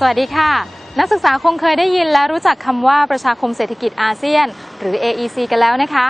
สวัสดีค่ะ นักศึกษาคงเคยได้ยินและรู้จักคำว่าประชาคมเศรษฐกิจอาเซียน หรือ AEC กันแล้วนะคะ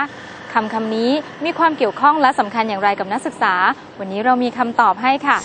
คำคำนี้มีความเกี่ยวข้องและสำคัญอย่างไรกับนักศึกษา วันนี้เรามีคำตอบให้ค่ะ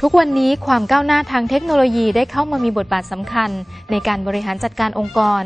ทุกวันนี้ความก้าวหน้าทางเทคโนโลยีได้เข้ามามีบทบาทสำคัญ ในการบริหารจัดการองค์กร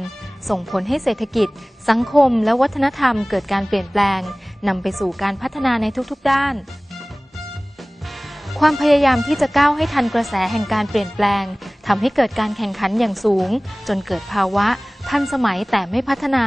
ส่งผลให้เศรษฐกิจ สังคม และวัฒนธรรมเกิดการเปลี่ยนแปลงนำไปสู่การพัฒนาในทุกๆด้าน ความพยายามที่จะก้าวให้ทันกระแสแห่งการเปลี่ยนแปลงทำให้เกิดการแข่งขันอย่างสูง จนเกิดภาวะ ทันสมัยแต่ไม่พัฒนา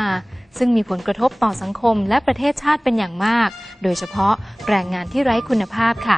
ซึ่งมีผลกระทบต่อสังคมและประเทศชาติเป็นอย่างมาก โดยเฉพาะแรงงานที่ไร้คุณภาพค่ะ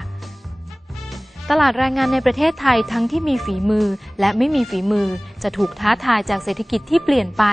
ตลาดแรงงานในประเทศไทยทั้งที่มีฝีมือและไม่มีฝีมือจะถูกท้าทายจากเศรษฐกิจที่เปลี่ยนไป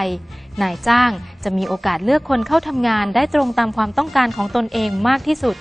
นายจ้างจะมีโอกาสเลือกคนเข้าทำงานได้ตรงตามความต้องการของตนเองมากที่สุด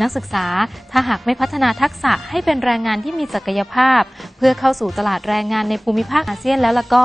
นักศึกษาถ้าหากไม่พัฒนาทักษะให้เป็นแรงงานที่มีศักยภาพ เพื่อเข้าสู่ตลาดแรงงานในภูมิภาคอาเซียนแล้วละก็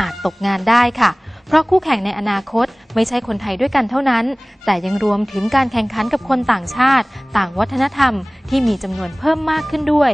อาจตกงานได้ค่ะ เพราะคู่แข่งในอนาคตไม่ใช่คนไทยด้วยกันเท่านั้น แต่ยังรวมถึงการแข่งขันกับคนต่างชาติ ต่างวัฒนธรรม ที่มีจำนวนเพิ่มมากขึ้นด้วย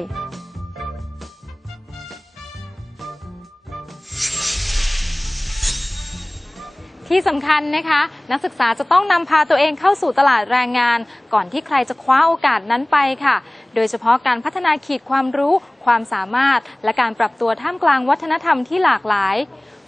ที่สำคัญนะคะ นักศึกษาจะต้องนำพาตัวเองเข้าสู่ตลาดแรงงาน ก่อนที่ใครจะคว้าโอกาสนั้นไปค่ะ โดยเฉพาะการพัฒนาขีดความรู้ ความสามารถ และการปรับตัวท่ามกลางวัฒนธรรมที่หลากหลาย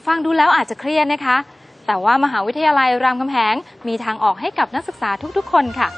ฟังดูแล้วอาจจะเครียดนะคะ แต่ว่ามหาวิทยาลัยรามคำแหงมีทางออกให้กับนักศึกษาทุกๆ คนค่ะ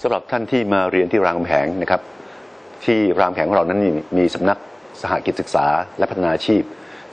สำหรับท่านที่มาเรียนที่รามคำแหงนะครับ ที่รามคำแหงของเรานั้นมีมีสำนักสหกิจศึกษาและพัฒนาอาชีพ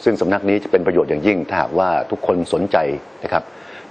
ซึ่งสำนักนี้จะเป็นประโยชน์อย่างยิ่งถ้าหากว่าทุกคนสนใจนะครับ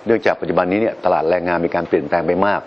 เนื่องจากปัจจุบันนี้เนี่ยตลาดแรงงานมีการเปลี่ยนแปลงไปมาก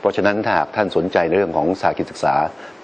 เพราะฉะนั้นถ้าหากท่านสนใจในเรื่องของสหกิจศึกษา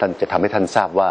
ท่านจะทำให้ท่านทราบว่า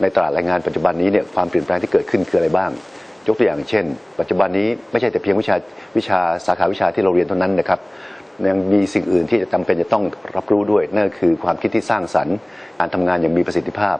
ในตลาดแรงงานปัจจุบันนี้เนี่ยความเปลี่ยนแปลงที่เกิดขึ้นคืออะไรบ้าง ยกตัวอย่างเช่น ปัจจุบันนี้ไม่ใช่แต่เพียงวิชาวิชาสาขาวิชาที่เราเรียนเท่านั้นนะครับยังมีสิ่งอื่นที่จะจำเป็นจะต้องรับรู้ด้วยนั่นก็คือความคิดที่สร้างสรรค์ การทำงานอย่างมีประสิทธิภาพ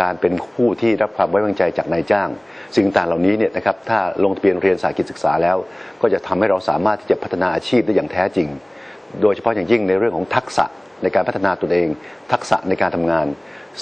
การเป็นผู้ที่รับความไว้วางใจจากนายจ้าง สิ่งต่างเหล่านี้เนี่ยนะครับถ้าลงทะเบียนเรียนสายกิจศึกษาแล้ว ก็จะทำให้เราสามารถที่จะพัฒนาอาชีพได้อย่างแท้จริง โดยเฉพาะอย่างยิ่งในเรื่องของทักษะในการพัฒนาตนเอง ทักษะในการทำงาน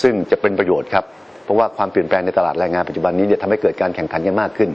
ซึ่งจะเป็นประโยชน์ครับเพราะว่าความเปลี่ยนแปลงในตลาดแรงงานปัจจุบันนี้เนี่ยทำให้เกิดการแข่งขันกันมากขึ้น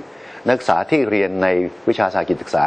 นักศึกษาที่เรียนในวิชาสาหกิจศึกษา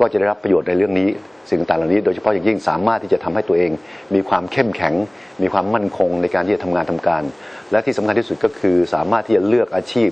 ก็จะได้รับประโยชน์ในเรื่องนี้ สิ่งต่างเหล่านี้ โดยเฉพาะอย่างยิ่งสามารถที่จะทำให้ตัวเอง มีความเข้มแข็ง มีความมั่นคงในการที่จะทำงานทำการ และที่สำคัญที่สุดก็คือสามารถที่จะเลือกอาชีพ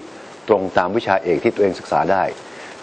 ตรงตามวิชาเอกที่ตัวเองศึกษาได้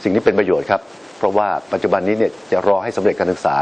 สิ่งนี้เป็นประโยชน์ครับ เพราะว่าปัจจุบันนี้เนี่ยจะรอให้สำเร็จการศึกษา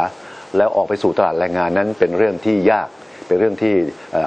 แล้วออกไปสู่ตลาดแรงงานนั้นเป็นเรื่องที่ยาก เป็นเรื่องที่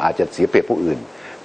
อาจจะเสียเปรียบผู้อื่น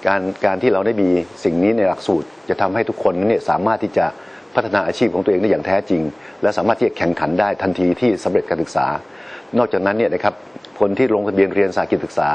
การการที่เราได้มีสิ่งนี้ในหลักสูตร จะทำให้ทุกคนนั้นเนี่ยสามารถที่จะพัฒนาอาชีพของตัวเองได้อย่างแท้จริง และสามารถที่จะแข่งขันได้ทันทีที่สำเร็จการศึกษา นอกจากนั้นเนี่ยนะครับคนที่ลงทะเบียนเรียนสากิจศึกษา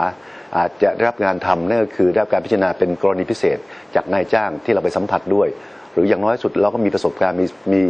อาจจะได้รับงานทำนั่นก็คือได้รับการพิจารณาเป็นกรณีพิเศษ จากนายจ้างที่เราไปสัมผัสด้วย หรืออย่างน้อยสุดเราก็มีประสบการณ์มีมี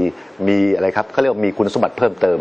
มีอะไรครับเขาเรียกว่ามีคุณสมบัติเพิ่มเติม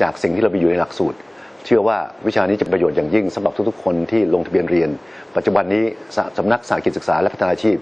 จากสิ่งที่เรามีอยู่ในหลักสูตร เชื่อว่าวิชานี้จะประโยชน์อย่างยิ่งสำหรับทุกๆ คนที่ลงทะเบียนเรียน ปัจจุบันนี้สสำนักสากิจศึกษาและพัฒนาอาชีพ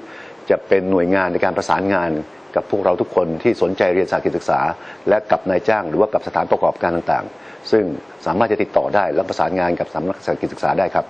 จะเป็นหน่วยงานในการประสานงานกับพวกเราทุกคนที่สนใจเรียนสากิจศึกษา และกับนายจ้างหรือว่ากับสถานประกอบการต่างๆ ซึ่งสามารถจะติดต่อได้และประสานงานกับสำนักสากิจศึกษาได้ครับ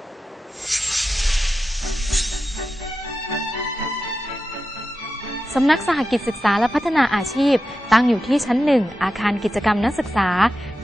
สำนักสหกิจศึกษาและพัฒนาอาชีพ ตั้งอยู่ที่ชั้นหนึ่งอาคารกิจกรรมนักศึกษา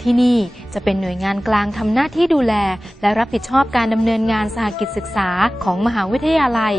ที่นี่จะเป็นหน่วยงานกลางทำหน้าที่ดูแล และรับผิดชอบการดำเนินงานสหกิจศึกษาของมหาวิทยาลัย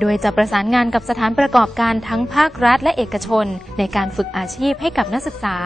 โดยจะประสานงานกับสถานประกอบการทั้งภาครัฐและเอกชน ในการฝึกอาชีพให้กับนักศึกษา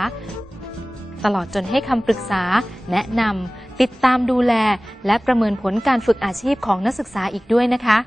ตลอดจนให้คำปรึกษา แนะนำ ติดตามดูแล และประเมินผลการฝึกอาชีพของนักศึกษาอีกด้วยนะคะ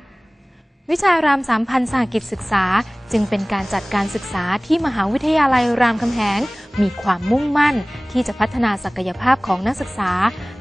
วิชารามสามพันสหกิจศึกษา จึงเป็นการจัดการศึกษาที่มหาวิทยาลัยรามคำแหง มีความมุ่งมั่น ที่จะพัฒนาศักยภาพของนักศึกษา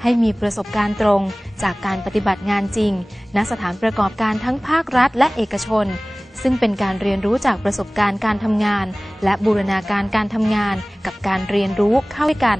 ให้มีประสบการณ์ตรง จากการปฏิบัติงานจริง ณสถานประกอบการทั้งภาครัฐและเอกชนซึ่งเป็นการเรียนรู้จากประสบการณ์การทำงาน และบูรณาการการทำงานกับการเรียนรู้เข้าด้วยกัน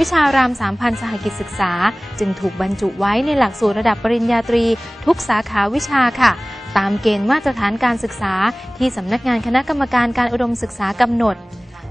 วิชารามสามพันสหกิจศึกษา จึงถูกบรรจุไว้ในหลักสูตรระดับปริญญาตรี ทุกสาขาวิชาค่ะ ตามเกณฑ์มาตรฐานการศึกษา ที่สำนักงานคณะกรรมการการอุดมศึกษากำหนด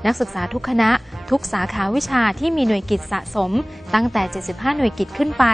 นักศึกษาทุกคณะ ทุกสาขาวิชาที่มีหน่วยกิจสะสม ตั้งแต่ 75 หน่วยกิจขึ้นไป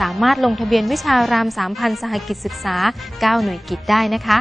สามารถลงทะเบียนวิชาราม3,000สหกิจศึกษา 9 หน่วยกิจได้นะคะ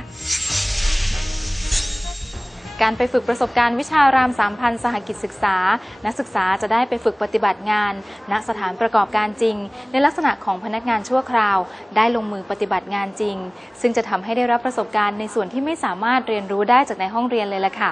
การไปฝึกประสบการณ์วิชาราม3,000สหกิจศึกษา นักศึกษาจะได้ไปฝึกปฏิบัติงาน ณสถานประกอบการจริง ในลักษณะของพนักงานชั่วคราว ได้ลงมือปฏิบัติงานจริง ซึ่งจะทำให้ได้รับประสบการณ์ในส่วนที่ไม่สามารถเรียนรู้ได้จากในห้องเรียนเลยล่ะค่ะ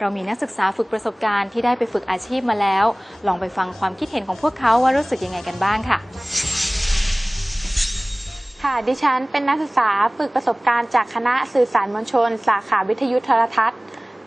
เรามีนักศึกษาฝึกประสบการณ์ที่ได้ไปฝึกอาชีพมาแล้ว ลองไปฟังความคิดเห็นของพวกเขาว่ารู้สึกยังไงกันบ้างค่ะค่ะ ดิฉันเป็นนักศึกษาฝึกประสบการณ์จากคณะสื่อสารมวลชน สาขาวิทยุโทรทัศน์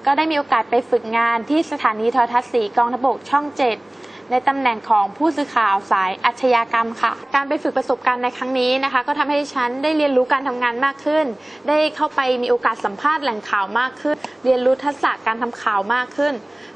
ก็ได้มีโอกาสไปฝึกงานที่สถานีโทรทัศน์สีกองทบกช่อง 7 ในตำแหน่งของผู้สื่อข่าวสายอาชญากรรมค่ะ การไปฝึกประสบการณ์ในครั้งนี้นะคะ ก็ทำให้ฉันได้เรียนรู้การทำงานมากขึ้น ได้เข้าไปมีโอกาสสัมภาษณ์แหล่งข่าวมากขึ้น เรียนรู้ทักษะการทำข่าวมากขึ้น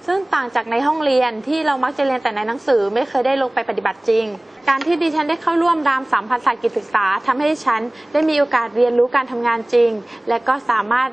ซึ่งต่างจากในห้องเรียนที่เรามักจะเรียนแต่ในหนังสือ ไม่เคยได้ลงไปปฏิบัติจริงการที่ดิฉันได้เข้าร่วมรามสามพันสายกิจศึกษาทำให้ฉันได้มีโอกาสเรียนรู้การทำงานจริง และก็สามารถ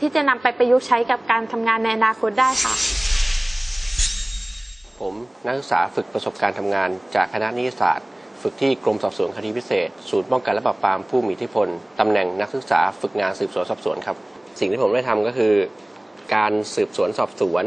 ที่จะนำไปประยุกต์ใช้กับการทำงานในอนาคตได้ค่ะ ผมนักศึกษาฝึกประสบการณ์ทำงานจากคณะนิติศาสตร์ ฝึกที่กรมสอบสวนคดีพิเศษ ศูนย์ป้องกันและปราบปรามผู้มีอิทธิพลตำแหน่งนักศึกษาฝึกงานสืบสวนสอบสวนครับ สิ่งที่ผมได้ทำก็คือ การสืบสวนสอบสวน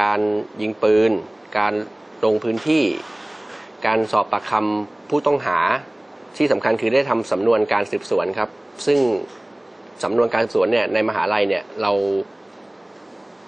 การยิงปืน การลงพื้นที่ การสอบปากคำผู้ต้องหาที่สำคัญคือได้ทำสำนวนการสืบสวนครับ ซึ่ง สำนวนการสวนเนี่ยในมหาลัยเนี่ยเรา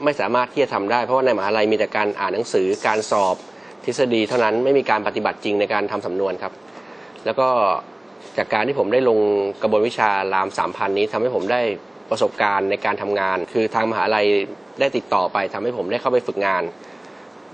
ไม่สามารถที่จะทำได้ เพราะว่าในมหาลัยมีแต่การอ่านหนังสือการสอบทฤษฎีเท่านั้นไม่มีการปฏิบัติจริงในการทำสำนวนครับ แล้วก็จากการที่ผมได้ลงกระบวนวิชารามสามพันนี้ทำให้ผมได้ประสบการณ์ในการทำงาน คือทางมหาลัยได้ติดต่อไปทำให้ผมได้เข้าไปฝึกงาน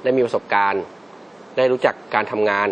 ได้มีประสบการณ์ ได้รู้จักการทำงาน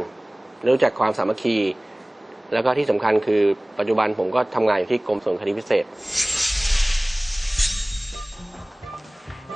ได้รู้จักความสามัคคี แล้วก็ที่สำคัญคือปัจจุบันผมก็ทำงานอยู่ที่กรมสวนคดีพิเศษ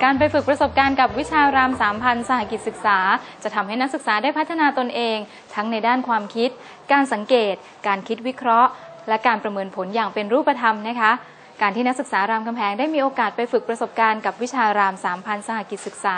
การไปฝึกประสบการณ์กับวิชารามสามพันสหกิจศึกษา จะทำให้นักศึกษาได้พัฒนาตนเอง ทั้งในด้านความคิด การสังเกต การคิดวิเคราะห์ และการประเมินผลอย่างเป็นรูปธรรมนะคะ การที่นักศึกษารามคำแหงได้มีโอกาสไปฝึกประสบการณ์กับวิชาราม 3,000 สหกิจศึกษา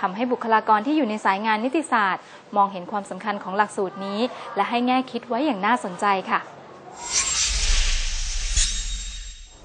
ทำให้บุคลากรที่อยู่ในสายงานนิติศาสตร์ มองเห็นความสำคัญของหลักสูตรนี้ และให้แง่คิดไว้อย่างน่าสนใจค่ะ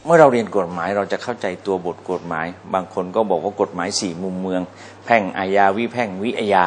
เมื่อเราเรียนกฎหมายเราจะเข้าใจตัวบทกฎหมาย บางคนก็บอกว่ากฎหมายสี่มุมเมือง แพ่งอาญาวิแพ่งวิอาญา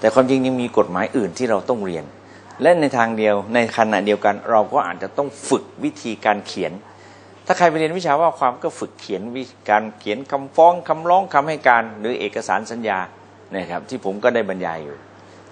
แต่ความจริงยังมีกฎหมายอื่นที่เราต้องเรียน และในทางเดียวในขณะเดียวกันเราก็อาจจะต้องฝึกวิธีการเขียน ถ้าใครไปเรียนวิชาว่าความก็ฝึกเขียนวิการเขียนคำฟ้องคำร้องคำให้การหรือเอกสารสัญญานะครับที่ผมก็ได้บรรยายอยู่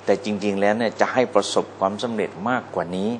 แต่จริง ๆ แล้วเนี่ยจะให้ประสบความสำเร็จมากกว่านี้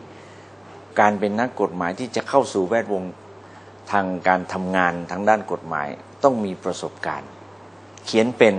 การเป็นนักกฎหมายที่จะเข้าสู่แวดวงทางการทำงานทางด้านกฎหมาย ต้องมีประสบการณ์ เขียนเป็น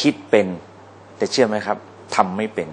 คิดเป็น แต่เชื่อไหมครับทำไม่เป็น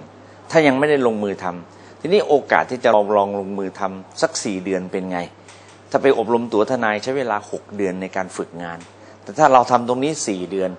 ถ้ายังไม่ได้ลงมือทำทีนี้โอกาสที่จะลองลองลงมือทำสักสี่เดือนเป็นไง ถ้าไปอบรมตัวทนายใช้เวลาหกเดือนในการฝึกงาน แต่ถ้าเราทำตรงนี้สี่เดือน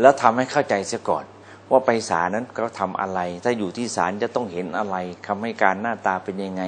แล้วทำให้เข้าใจเสียก่อน ว่าไปศาลนั้นก็ทำอะไร ถ้าอยู่ที่ศาลจะต้องเห็นอะไรคำให้การหน้าตาเป็นยังไง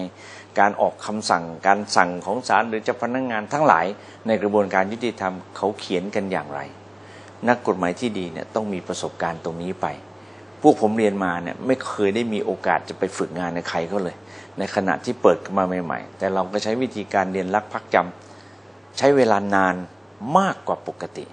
การออกคำสั่ง การสั่งของศาลหรือเจ้าพนักงานทั้งหลายในกระบวนการยุติธรรมเขาเขียนกันอย่างไร นักกฎหมายที่ดีเนี่ยต้องมีประสบการณ์ตรงนี้ไป พวกผมเรียนมาเนี่ยไม่เคยได้มีโอกาสจะไปฝึกงานในใครก็เลย ในขณะที่เปิดมาใหม่ ๆ แต่เราก็ใช้วิธีการเรียนรักพักจำใช้เวลานานมากกว่าปกติ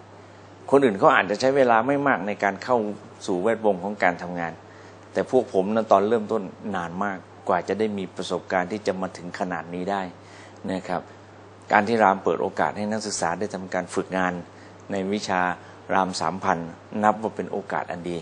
คนอื่นเขาอาจจะใช้เวลาไม่มากในการเข้าสู่แวดวงของการทำงาน แต่พวกผมนะตอนเริ่มต้นนานมากกว่าจะได้มีประสบการณ์ที่จะมาถึงขนาดนี้ได้นะครับการที่รามเปิดโอกาสให้นักศึกษาได้ทำการฝึกงานในวิชารามสามพันนับว่าเป็นโอกาสอันดี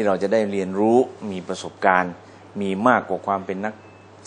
ที่เราจะได้เรียนรู้มีประสบการณ์ มีมากกว่าความเป็นนัก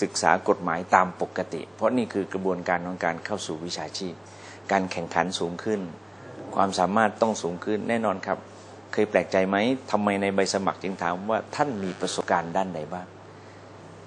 ศึกษากฎหมายตามปกติ เพราะนี่คือกระบวนการของการเข้าสู่วิชาชีพ การแข่งขันสูงขึ้น ความสามารถต้องสูงขึ้นแน่นอนครับ เคยแปลกใจไหมทำไมในใบสมัครจึงถามว่าท่านมีประสบการณ์ด้านใดบ้าง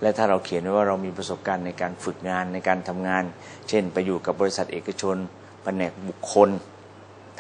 และถ้าเราเขียนไว้ว่าเรามีประสบการณ์ในการฝึกงานในการทำงาน เช่น ไปอยู่กับบริษัทเอกชนแผนกบุคคล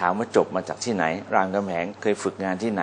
ถามว่าจบมาจากที่ไหน รามคำแหงเคยฝึกงานที่ไหน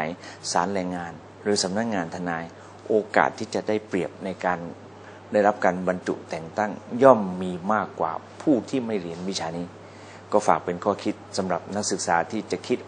ศาลแรงงาน หรือสำนักงงานทนายโอกาสที่จะได้เปรียบในการได้รับการบรรจุแต่งตั้งย่อมมีมากกว่าผู้ที่ไม่เรียนวิชานี้ ก็ฝากเป็นข้อคิดสำหรับนักศึกษาที่จะคิด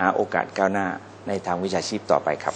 หาโอกาสก้าวหน้าในทางวิชาชีพต่อไปครับ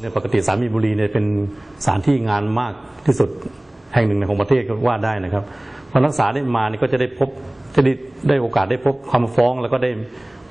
เนี่ยปกติสามีบุรีเนี่ยเป็นสารที่งานมากที่สุดแห่งหนึ่งในของประเทศก็ว่าได้นะครับพอนักศึกษาได้มาเนี่ยก็จะได้พบจะได้ได้โอกาสได้พบคำฟ้อง แล้วก็ได้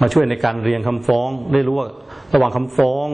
มาช่วยในการเรียงคำฟ้องได้รู้ว่า ระหว่างคำฟ้อง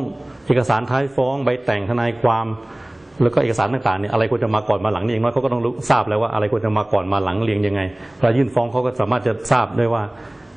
เอกสารท้ายฟ้อง ใบแต่งทนายความแล้วก็เอกสารต่างๆเนี่ยอะไรควรจะมาก่อนมาหลังนี่เอย่างน้อยเขาก็ต้องรู้ทราบแล้วว่าอะไรควรจะมาก่อนมาหลังเรียงยังไงเวลายื่นฟ้องเขาก็สามารถจะทราบได้ว่า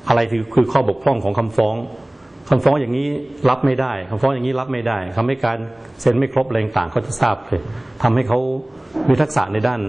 อะไรคือคือข้อบกพร่องของคำฟ้องคำฟ้องอย่างนี้รับไม่ได้คำฟ้องอย่างนี้รับไม่ได้คำให้การเซ็นไม่ครบอะไรต่างๆเขาจะทราบเลยทำให้เขามีทักษะในด้าน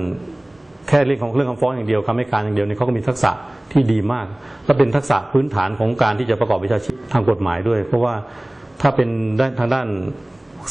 แค่เรื่องของเรื่องคำฟ้องอย่างเดียวคำให้การอย่างเดียวเนี่ยเขาก็มีทักษะที่ดีมาก และเป็นทักษะพื้นฐานของการที่จะประกอบวิชาชีพทางกฎหมายด้วย เพราะว่า ถ้าเป็นด้านทางด้าน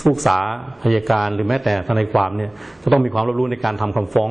ผู้ศึกษาพยการหรือแม้แต่ทนายความเนี่ยจะต้องมีความรอบรู้ในการทำคำฟ้อง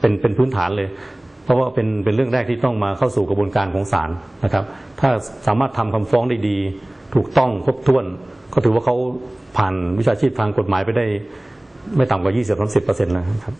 เป็นเป็นพื้นฐานเลย เพราะว่าเป็นเป็นเรื่องแรกที่ต้องมาเข้าสู่กระบวนการของศาลนะครับ ถ้าสามารถทำคำฟ้องได้ดี ถูกต้องครบถ้วน ก็ถือว่าเขาผ่านวิชาชีพทางกฎหมายไปได้ไม่ต่ำกว่า 20-30%แล้วครับ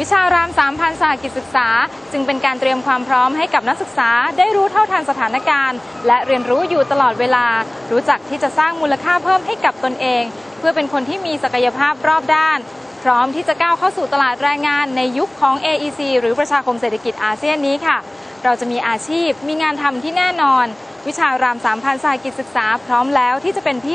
วิชารามสามพันสหกิจศึกษา จึงเป็นการเตรียมความพร้อมให้กับนักศึกษาได้รู้เท่าทันสถานการณ์ และเรียนรู้อยู่ตลอดเวลา รู้จักที่จะสร้างมูลค่าเพิ่มให้กับตนเอง เพื่อเป็นคนที่มีศักยภาพรอบด้าน พร้อมที่จะก้าวเข้าสู่ตลาดแรงงานในยุคของ AEC หรือประชาคมเศรษฐกิจอาเซียนนี้ค่ะ เราจะมีอาชีพ มีงานทำที่แน่นอนวิชารามสามพันสหกิจศึกษาพร้อมแล้วที่จะเป็นพี่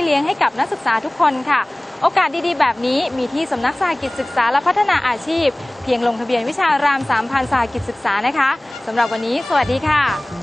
เลี้ยงให้กับนักศึกษาทุกคนค่ะ โอกาสดีๆ แบบนี้มีที่สำนักสากิจศึกษาและพัฒนาอาชีพ เพียงลงทะเบียนวิชารามสามพันสากิจศึกษานะคะสำหรับวันนี้ สวัสดีค่ะ